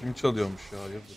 Kim çalıyormuş ya hayırdır.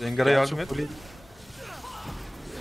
Rengar'a yardım et.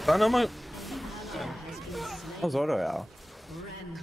Ben ama Zor o ya.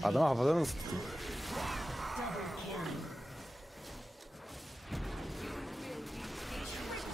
Adamı havadan ısıttım.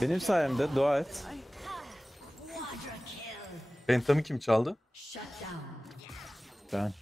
Benim sayemde dua et. Pentamı kim çaldı? Ben.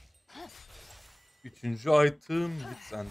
Üçüncü item Blitzend.